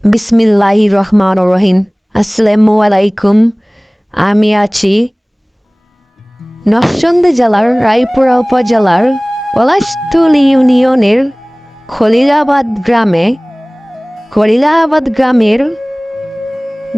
বিসমিল্লাহ রহমান রহিম। আসসালামু আলাইকুম। আমি আছি নরসিংদী জেলার রায়পুরা উপজেলার পলাশতুল ইউনিয়নের খলিলাবাদ গ্রামে, খলিলাবাদ গ্রামের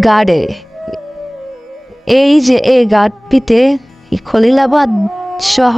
গাড়ে। এই যে এই গাড়টিতে এই খলিলাবাদ সহ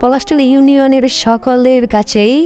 পলাশতুল ইউনিয়নের সকলের কাছেই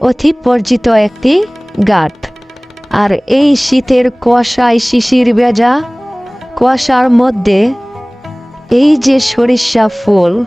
অতি পরিচিত একটি গাঠ আর এই শীতের কুয়াশায় শিশির বেজা কুয়াশার মধ্যে এই যে সরিষা ফুল,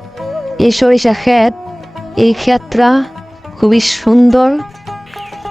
এই সরিষা ক্ষেত, এই ক্ষেতটা খুবই সুন্দর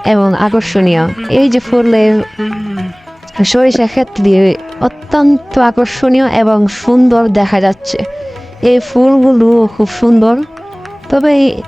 এবং আকর্ষণীয়। এই যে ফুলের সরিষা ক্ষেত্রে অত্যন্ত আকর্ষণীয় এবং সুন্দর দেখা যাচ্ছে। এই ফুলগুলো খুব সুন্দর। তবে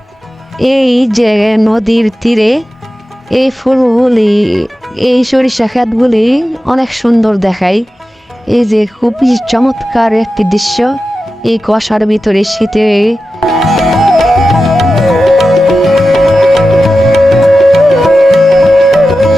এই যে নদীর তীরে এই ফুলগুলি এই সরিষা ক্ষেতগুলি অনেক সুন্দর দেখায়। এই যে খুবই চমৎকার একটি দৃশ্য, এই কষার ভিতরে শীতে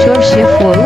সর্ষে ফুল।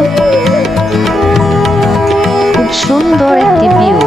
খুব সুন্দর একটি ভিউ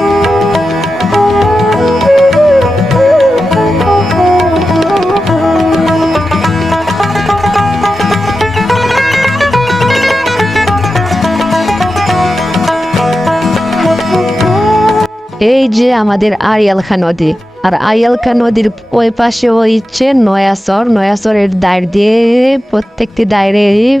এই যে আমাদের আরিয়ালখা নদী। আর আরিয়ালখা নদীর ওই পাশে হচ্ছে নয়াসর নয়াসরের দায়ের দিয়ে প্রত্যেকটি দায়ের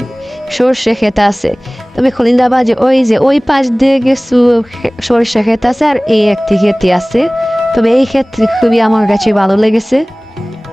সর্ষে ক্ষেত আছে। তবে খলিন্দাবাজে ওই যে ওই পাশ দিয়ে কিছু সর্ষে ক্ষেত আছে আর এই একটি ক্ষেতি আছে। তবে এই ক্ষেত্রে খুবই আমার কাছে ভালো লেগেছে।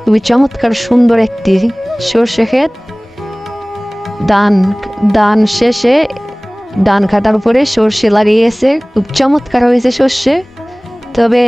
খুবই চমৎকার সুন্দর একটি সর্ষে ক্ষেত। দান দান শেষে ডান কাটার উপরে সর্ষে লাগিয়েছে। খুব চমৎকার হয়েছে সর্ষে। তবে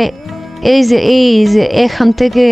এই যে এই যে এখান থেকে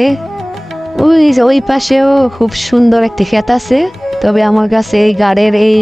ওই যে ওই পাশেও খুব সুন্দর একটি ক্ষেত আছে। তবে আমার কাছে এই গাড়ের এই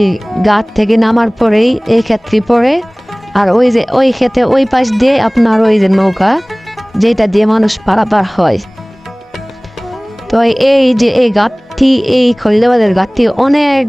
গাছ থেকে নামার পরেই এই ক্ষেত্রে পড়ে। আর ওই যে ওই ক্ষেতে ওই পাশ দিয়ে আপনার ওই যে নৌকা, যেটা দিয়ে মানুষ পারাপার হয়। তো এই যে এই গাছটি এই খলিদাবাদের গাছটি অনেক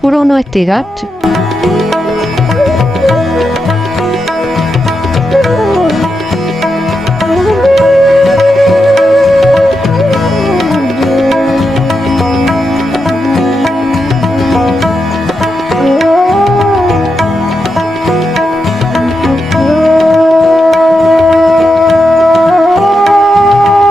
পুরনো একটি গাছ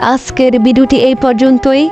আজকের ভিডিওটি এই পর্যন্তই।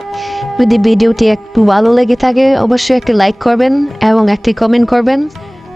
যদি ভিডিওটি একটু ভালো লেগে থাকে, অবশ্যই একটি লাইক করবেন এবং একটি কমেন্ট করবেন।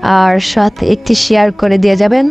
আর সাথে একটি শেয়ার করে দিয়ে যাবেন।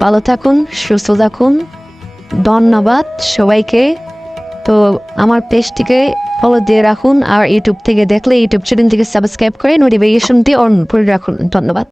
ভালো থাকুন, সুস্থ থাকুন। ধন্যবাদ সবাইকে। তো আমার পেজটিকে ফলো দিয়ে রাখুন আর ইউটিউব থেকে দেখলে ইউটিউব চ্যানেল থেকে সাবস্ক্রাইব করে নোটিফিকেশনটি অন করে রাখুন। ধন্যবাদ।